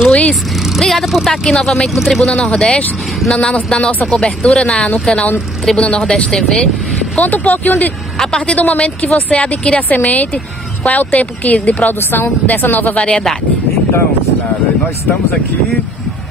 Luiz, obrigada por estar aqui novamente no Tribuna Nordeste, na, na, na nossa cobertura na, no canal Tribuna Nordeste TV. Conta um pouquinho de, a partir do momento que você adquire a semente, qual é o tempo que, de produção dessa nova variedade? Então, Sinara, nós estamos aqui.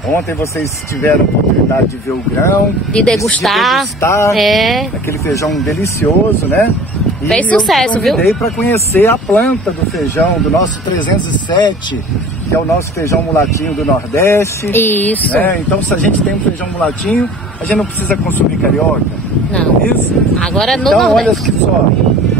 Ontem vocês tiveram a oportunidade de ver o grão, de degustar, de degustar é. aquele feijão delicioso, né? E Fez sucesso, eu viu? para conhecer a planta do feijão, do nosso 307, que é o nosso feijão mulatinho do Nordeste. Isso. Né? Então, se a gente tem um feijão mulatinho, a gente não precisa consumir carioca. Não. Isso? Agora no então, Nordeste. olha só,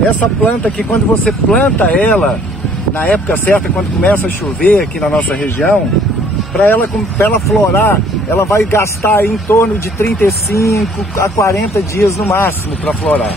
essa planta aqui, quando você planta ela, na época certa, quando começa a chover aqui na nossa região, para ela, ela florar, ela vai gastar em torno de 35 a 40 dias no máximo para florar.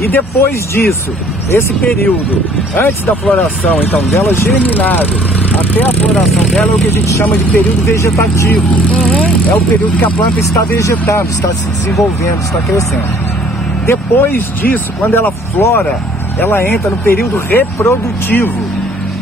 E depois disso, esse período, antes da floração, então, dela germinado até a floração dela, é o que a gente chama de período vegetativo. Uhum. É o período que a planta está vegetando, está se desenvolvendo, está crescendo. Depois disso, quando ela flora, ela entra no período reprodutivo,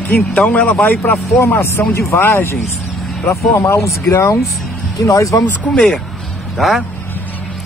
que então ela vai para a formação de vagens, para formar os grãos que nós vamos comer, tá?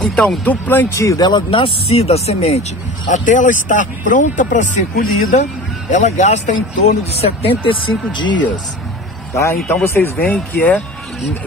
Então, do plantio dela nascida a semente até ela estar pronta para ser colhida, ela gasta em torno de 75 dias. Tá? Então vocês veem que é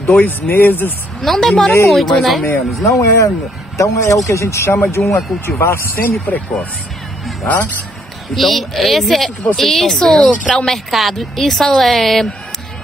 dois meses. Não demora meio, muito, mais né? ou menos. Não é. Então é o que a gente chama de uma cultivar semi-precoce. Tá? Então, e é esse, isso, isso para o mercado, isso é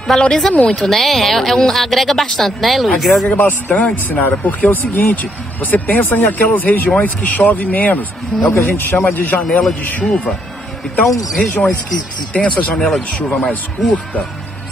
valoriza muito, né? É, é, um, agrega bastante, né, Luiz? Agrega bastante, Sinara, porque é o seguinte, você pensa em aquelas regiões que chove menos, é o que a gente chama de janela de chuva. Então, regiões que, que tem essa janela de chuva mais curta,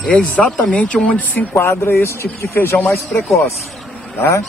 é exatamente onde se enquadra esse tipo de feijão mais precoce, tá?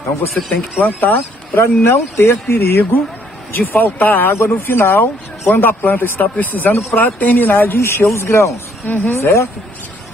Então você tem que plantar para não ter perigo de faltar água no final, quando a planta está precisando para terminar de encher os grãos, uhum. certo?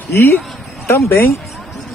E também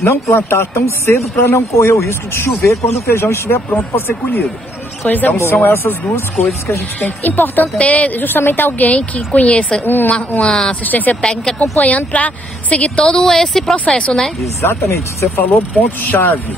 não plantar tão cedo para não correr o risco de chover quando o feijão estiver pronto para ser colhido. Coisa então boa. são essas duas coisas que a gente tem que Importante ter justamente alguém que conheça uma, uma assistência técnica acompanhando para seguir todo esse processo, né? Exatamente. Você falou ponto-chave.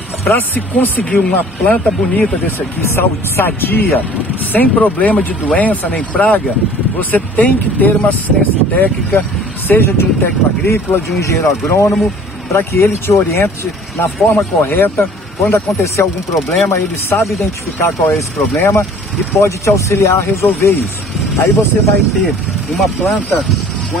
Para se conseguir uma planta bonita desse aqui, sadia, sem problema de doença nem praga, você tem que ter uma assistência técnica seja de um técnico agrícola, de um engenheiro agrônomo, para que ele te oriente na forma correta. Quando acontecer algum problema, ele sabe identificar qual é esse problema e pode te auxiliar a resolver isso. Aí você vai ter uma planta com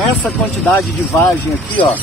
essa quantidade de vagem aqui, ó,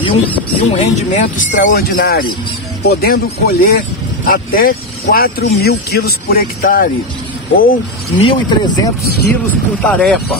e um, e um rendimento extraordinário, podendo colher até 4 mil quilos por hectare ou 1.300 quilos por tarefa.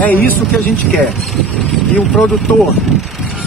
É isso que a gente quer. E o produtor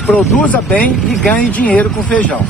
produza bem e ganhe dinheiro com feijão.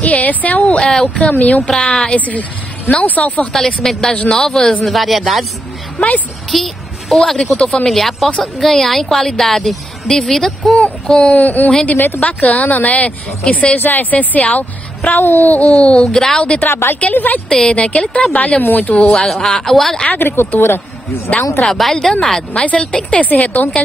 E esse é o, é o caminho para esse não só o fortalecimento das novas variedades, mas que o agricultor familiar possa ganhar em qualidade de vida com, com um rendimento bacana, né? Exatamente. Que seja essencial para o, o, grau de trabalho que ele vai ter, né? Que ele trabalha muito, a, a, a agricultura Exatamente. dá um trabalho danado, mas ele tem que ter esse retorno que é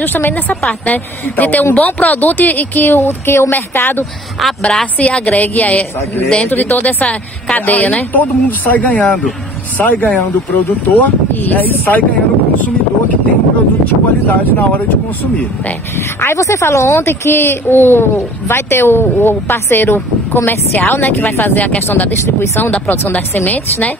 justamente nessa parte, né? Então, de ter um bom produto e, e, que, o, que o mercado abrace e agregue, é, agregue dentro de toda essa cadeia, aí né? Todo mundo sai ganhando. Sai ganhando o produtor né, e sai ganhando o consumidor que tem um produto de qualidade na hora de consumir. É. Aí você falou ontem que o, vai ter o, o parceiro comercial, né? Que vai fazer a questão da distribuição, da produção das sementes, né?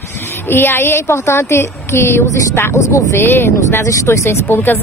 E aí é importante que os, os governos, né, as instituições públicas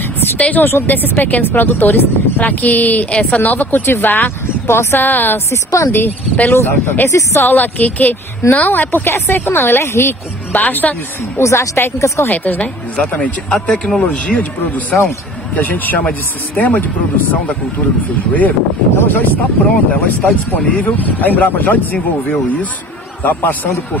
estejam junto desses pequenos produtores para que essa nova cultivar possa se expandir pelo Exatamente. esse solo aqui que não é porque é seco não, ele é rico. Basta usar as técnicas corretas, né? Exatamente. A tecnologia de produção que a gente chama de sistema de produção da cultura do feijoeiro, ela já está pronta, ela está disponível. A Embrapa já desenvolveu isso, tá passando por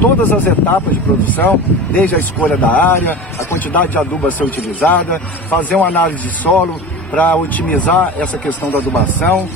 todas as etapas de produção, desde a escolha da área, a quantidade de adubo a ser utilizada, fazer uma análise de solo para otimizar essa questão da adubação,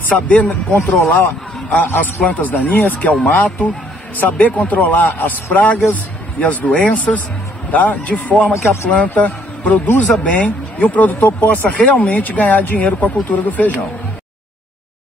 saber controlar a, as plantas daninhas, que é o mato, saber controlar as pragas e as doenças, tá? de forma que a planta produza bem e o produtor possa realmente ganhar dinheiro com a cultura do feijão.